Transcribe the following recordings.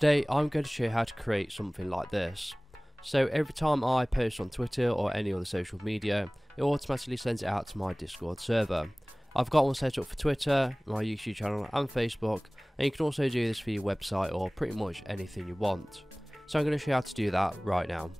Today I'm going to show you how to create something like this. So every time I post on Twitter or any other social media, it automatically sends it out to my Discord server. I've got one set up for Twitter, my YouTube channel and Facebook, and you can also do this for your website or pretty much anything you want. So I'm going to show you how to do that right now.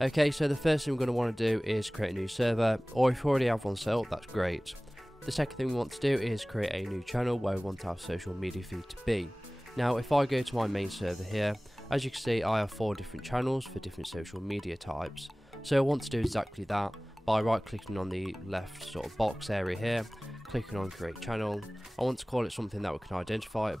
Okay, so the first thing we're going to want to do is create a new server, or if you already have one set up, that's great. The second thing we want to do is create a new channel where we want our social media feed to be. Now if I go to my main server here, as you can see I have four different channels for different social media types. So I want to do exactly that by right clicking on the left sort of box area here, clicking on create channel. I want to call it something that we can identify it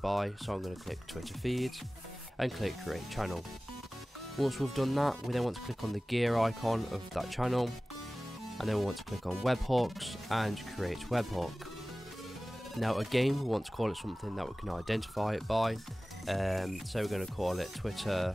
by, so I'm going to click Twitter feeds and click create channel. Once we've done that, we then want to click on the gear icon of that channel, and then we want to click on webhooks and create webhook. Now again, we want to call it something that we can identify it by. Um, so we're going to call it Twitter,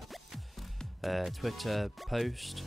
uh, Twitter post.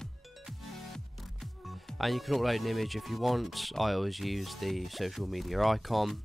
And you can upload an image if you want. I always use the social media icon.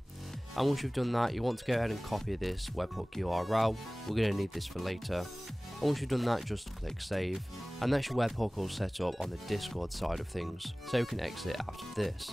And once you've done that, you want to go ahead and copy this webhook URL. We're going to need this for later. And once you've done that, just click save. And that's your webhook all set up on the Discord side of things. So you can exit out of this.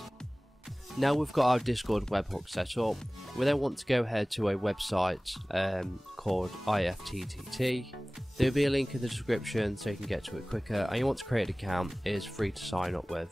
Now we've got our Discord webhook set up, we then want to go ahead to a website um, called IFTTT. There will be a link in the description so you can get to it quicker and you want to create an account, it is free to sign up with.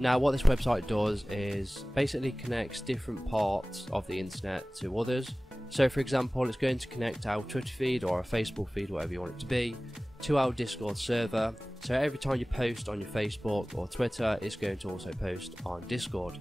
Now what this website does is basically connects different parts of the internet to others. So for example it's going to connect our Twitter feed or a Facebook feed, whatever you want it to be, to our Discord server. So every time you post on your Facebook or Twitter, it's going to also post on Discord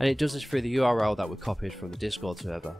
and it does this through the URL that we copied from the Discord server.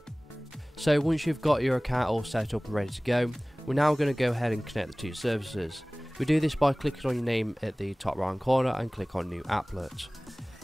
So once you've got your account all set up and ready to go, we're now going to go ahead and connect the two services. We do this by clicking on your name at the top right corner and click on new applet.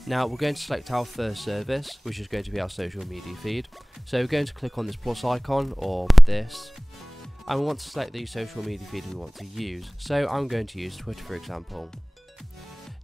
Now we're going to select our first service, which is going to be our social media feed. So we're going to click on this plus icon or this, and we want to select the social media feed we want to use. So I'm going to use Twitter for example.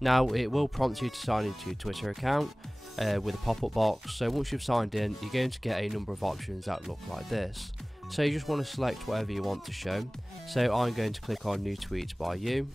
Now it will prompt you to sign into your Twitter account uh, with a pop-up box. So once you've signed in, you're going to get a number of options that look like this. So you just want to select whatever you want to show. So I'm going to click on new tweets by you.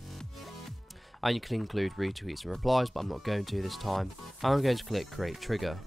And you can include retweets and replies, but I'm not going to this time. And I'm going to click create trigger.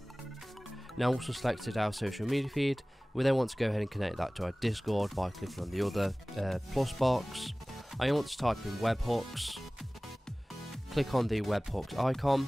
Now also selected our social media feed, we then want to go ahead and connect that to our Discord by clicking on the other uh, plus box. I want to type in webhooks, click on the webhooks icon,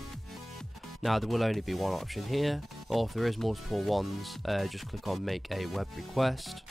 now there will only be one option here, or if there is multiple ones, uh, just click on make a web request.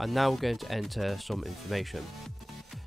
And now we're going to enter some information.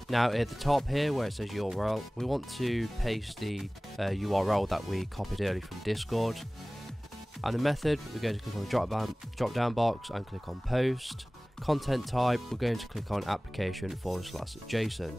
Now at the top here where it says URL, we want to paste the uh, URL that we copied earlier from Discord. And the method, we're going to click on the drop down, drop down box and click on post. Content type, we're going to click on application forward slash JSON.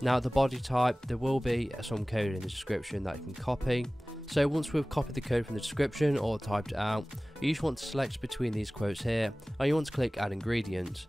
Now the body type, there will be some code in the description that you can copy. So once we've copied the code from the description or typed it out, you just want to select between these quotes here and you want to click add ingredient.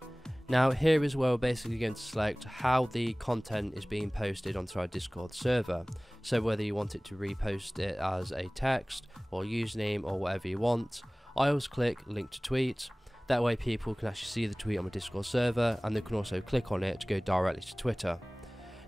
Now here is where we're basically going to select how the content is being posted onto our Discord server. So whether you want it to repost it as a text or username or whatever you want. I always click link to tweet. That way people can actually see the tweet on my Discord server and they can also click on it to go directly to Twitter.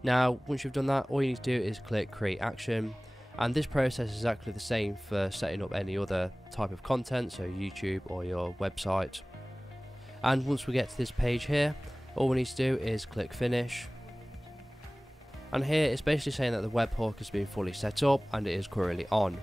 Now once you've done that all you need to do is click create action and this process is exactly the same for setting up any other type of content so YouTube or your website. And once we get to this page here all we need to do is click finish. And here it's basically saying that the webhook has been fully set up and it is currently on.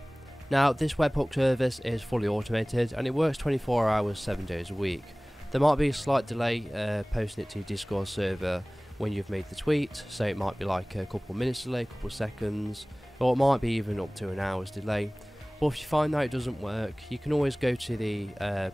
Now this webhook service is fully automated and it works 24 hours 7 days a week. There might be a slight delay uh, posting it to your discord server when you've made the tweet so it might be like a couple minutes delay a couple seconds or it might be even up to an hour's delay. But if you find that it doesn't work, you can always go to the uh,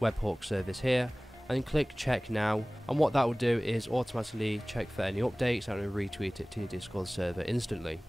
webhook service here and click check now and what that will do is automatically check for any updates and retweet it to your Discord server instantly.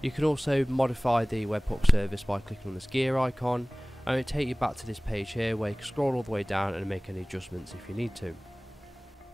You can also modify the webhook service by clicking on this gear icon and it will take you back to this page here where you can scroll all the way down and make any adjustments if you need to.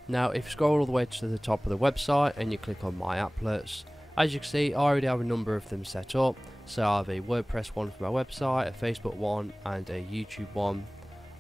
Now if you scroll all the way to the top of the website and you click on my applets as you can see, I already have a number of them set up. So I have a WordPress one for my website, a Facebook one, and a YouTube one.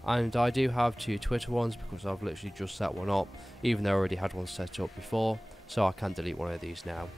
and I do have two Twitter ones because I've literally just set one up even though I already had one set up before so I can delete one of these now.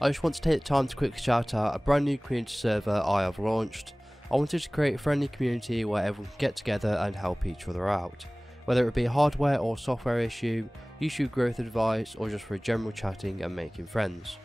I just want to take the time to quickly shout out a brand new community server I have launched. I wanted to create a friendly community where everyone can get together and help each other out. Whether it be a hardware or software issue, YouTube growth advice or just for general chatting and making friends.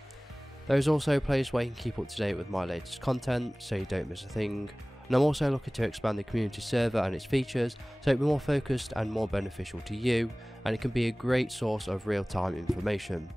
There is also a place where you can keep up to date with my latest content so you don't miss a thing and I'm also looking to expand the community server and its features so it will be more focused and more beneficial to you and it can be a great source of real-time information.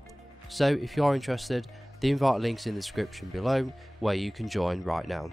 So if you are interested, the invite links in the description below where you can join right now.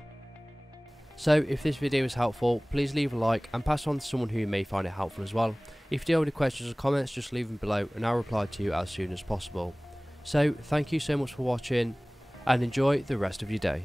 So if this video was helpful, please leave a like and pass on to someone who may find it helpful as well. If you do have any questions or comments, just leave them below and I'll reply to you as soon as possible. So thank you so much for watching and enjoy the rest of your day.